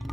What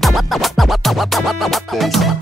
the what the what the what the what the what the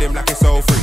them like it's all free.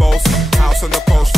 Boasty, house on the post.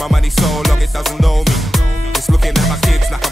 My money so long it doesn't know me. It's looking at my kids like I'm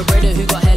Roberta who got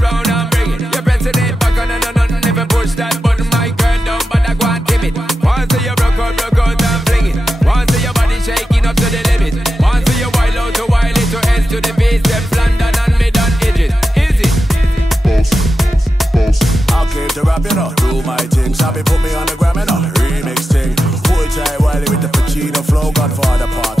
with the rap, you know. Do my thing, Sabi put me on the gram, you know. Remix thing. Full time, Wiley with the Pacino flow, Godfather part.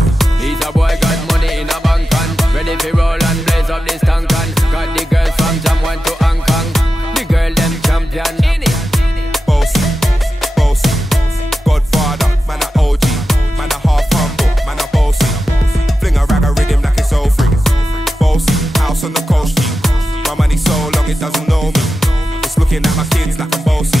looking at my kids like I'm boasty.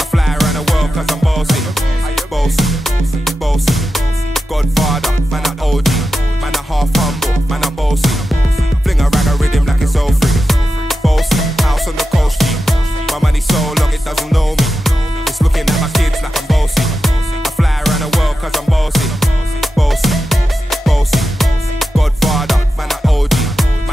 I fly around the world cause I'm boasty. Boasty, boasty, boasty. Godfather, man, I OG.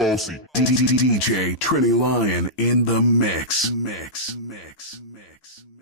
Boasty. DJ Trini Lion in the mix. Mix, mix, mix, mix.